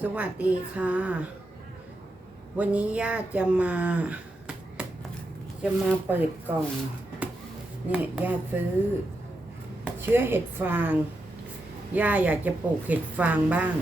สวัสดีค่ะ วันนี้ญาติจะมา จะมาเปิดกล่อง เนี่ยญาติซื้อ เชื้อเห็ดฟางย่าอยากจะปลูกเห็ดฟางบ้าง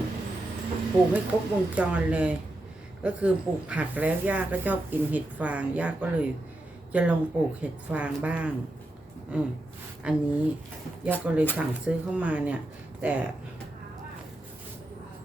ปลูกให้ครบวงจรเลย ก็คือปลูกผักแล้วย่าก็ชอบกินเห็ดฟางย่าก็เลย จะลองปลูกเห็ดฟางบ้าง อืมอันนี้ย่าก็เลยสั่งซื้อเข้ามาเนี่ย แต่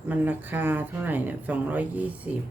มันราคาเท่าไหร่เนี่ยสองร้อยยี่สิบ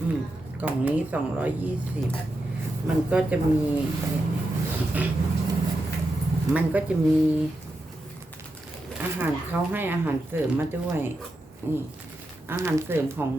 อืม กล่องนี้สองร้อยยี่สิบ มันก็จะมี มันก็จะมี อาหารเขาให้อาหารเสริมมาด้วย นี่ อาหารเสริมของ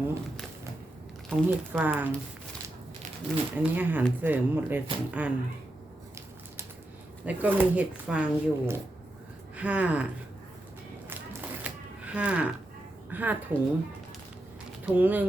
ของเห็ดฟางนี่อันนี้อาหารเสริมหมดเลยสองอัน แล้วก็มีเห็ดฟางอยู่ห้า ห้า ห้าถุง ถุงหนึ่ง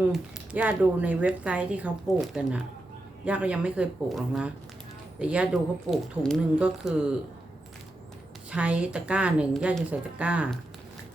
ย่าดูในเว็บไซต์ที่เขาปลูกกันอะย่าก็ยังไม่เคยปลูกหรอกนะ แต่ย่าดูเขาปลูกถุงหนึ่งก็คือ ใช้ตะกร้าหนึ่งย่าจะใส่ตะกร้า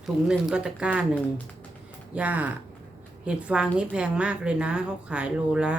ถุงหนึ่งก็ตะกร้าหนึ่งย่าเห็ดฟางนี้แพงมากเลยนะ เขาขายโลละ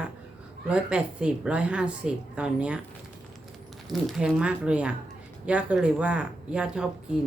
ร้อยแปดสิบร้อยห้าสิบตอนเนี้ยนี่แพงมากเลยอะ่ะย่าก็เลยว่าย่าชอบกิน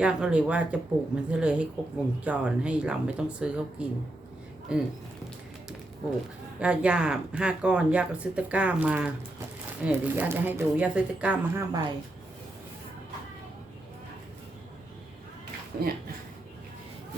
ย่าก็เลยว่าจะปลูกมันซะเลยให้ครบวงจรให้เราไม่ต้องซื้อเขากินออปลูกย่าย่าห้าก้อนย่าก็ซื้อตะกร้ามา เออเดี๋ยวย่าจะให้ดูย่าซื้อตะกร้ามาห้าใบ เนี่ย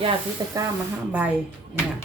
ย่าซื้อตะกร้ามาห้าใบ เนี่ย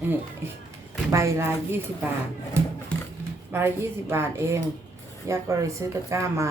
เออใบละยี่สิบบาท ใบยี่สิบบาทเองย่าก็เลยซื้อตะกร้ามา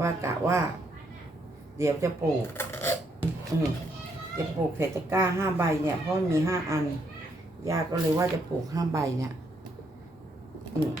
ว่ากะว่า เดี๋ยวจะปลูก อืมจะปลูกใส่ตะกร้าห้าใบเนี่ยเพราะมีห้าอันย่าก็เลยว่าจะปลูกห้าใบเนี่ย อืม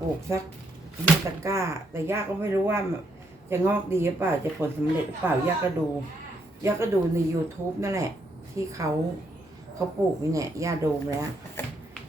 ปลูกสักห้าตะกร้า แต่ย่าก็ไม่รู้ว่าจะงอกดีหรือเปล่า จะผลสำเร็จหรือเปล่าย่าก็ดูย่าก็ดูใน YouTube นั่นแหละ ที่เขาเขาปลูกนี่เนี่ยย่าดูแล้ว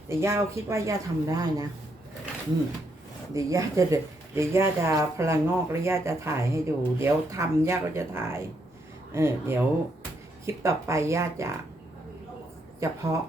แต่ย่าก็คิดว่าย่าทำได้นะ อืมเดี๋ยวย่าจะเดี๋ เดี๋ยวย่าจะพลังงอกแล้วย่าจะถ่ายให้ดู เดี๋ยวทำย่าก็จะถ่าย เออ เดี๋ยวคลิปต่อไปย่าจะจะเพาะ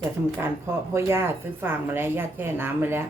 จะทำการเพาะเพราะย่าซื้อฟางมาแล้วย่าแช่น้ำมาแล้ว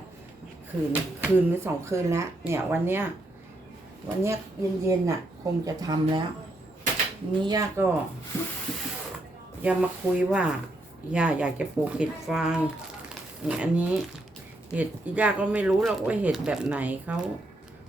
คืนคืนหรือสองคืนแล้วเนี่ย วันเนี้ยวันเนี้ยเย็นๆน่ะ คงจะทำแล้วนี้ย่าก็ย่ามาคุยว่าย่าอยากจะปลูกเห็ดฟางนี่อันนี้ เห็ดย่าก็ไม่รู้หรอกว่าเห็ดแบบไหนเขา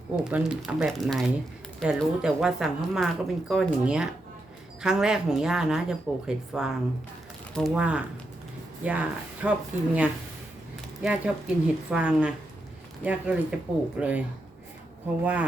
ปลูกกันเอาแบบไหน แต่รู้แต่ว่าสั่งเข้ามาก็เป็นก้อนอย่างเงี้ย ครั้งแรกของย่านะ จะปลูกเห็ดฟาง เพราะว่าย่าชอบกินไงย่าชอบกินเห็ดฟางไงย่าก็เลยจะปลูกเลย เพราะว่า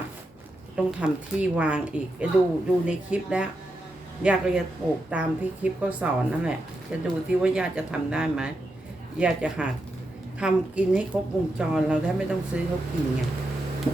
ต้องทำที่วางอีกดูดูในคลิปแล้วย่าก็จะปลูกตามที่คลิปก็สอนนั่นแหละ จะดูที่ว่าย่าจะทำได้ไหมย่าจะหัด ทำกินให้ครบวงจรเราได้ไม่ต้องซื้อเขากินไง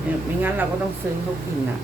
เนี่ยไม่งั้นเราก็ต้องซื้อเขากินอะ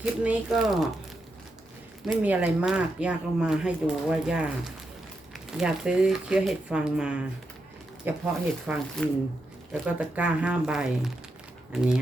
คลิปนี้ก็ไม่มีอะไรมากย่าก็มาให้ดูว่าย่าย่าซื้อเชื้อเห็ดฟางมาเฉพาะเห็ดฟางกิน แล้วก็ตะกร้าห้าใบ อันนี้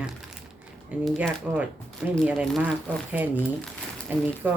อันนี้ย่าก็ไม่มีอะไรมากก็แค่นี้ อันนี้ก็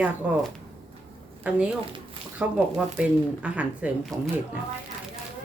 ย่าก็ อันนี้เขาบอกว่าเป็นอาหารเสริมของเห็ดนะ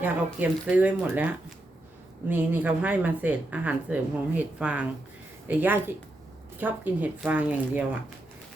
อย่าเอาเกียมซื้อไว้หมดแล้ว นี่นี่เขาให้มาเสร็จอาหารเสริมของเห็ดฟาง แต่ย่าชอบกินเห็ดฟางอย่างเดียวอะ่ะ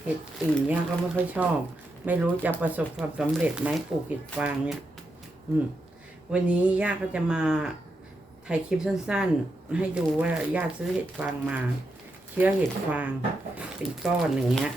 เห็ดอื่นย่าก็ไม่ค่อยชอบ ไม่รู้จะประสบความสำเร็จไหมปลูกเห็ดฟางเนี่ย อืม วันนี้ย่าก็จะมาถ่ายคลิปสั้น ๆ ให้ดูว่าย่าซื้อเห็ดฟางมา เชื้อเห็ดฟาง เป็นก้อนอย่างเงี้ย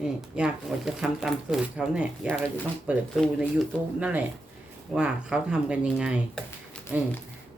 นี่ย่าก็จะทำตามสูตรเขาเนี่ยย่าก็จะต้องเปิดดูใน YouTube นั่นแหละ ว่าเขาทำกันยังไง เออ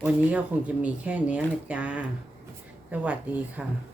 วันนี้ก็คงจะมีแค่นี้นะจ้า สวัสดีค่ะ